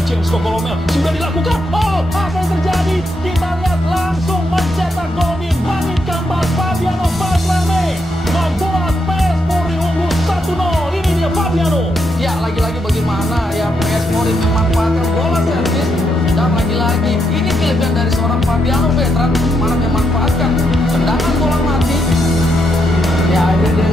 James Kokolomel sudah dilakukan. Oh, apa yang terjadi?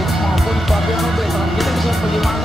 maupun bagian untuk transportasi penyimpanan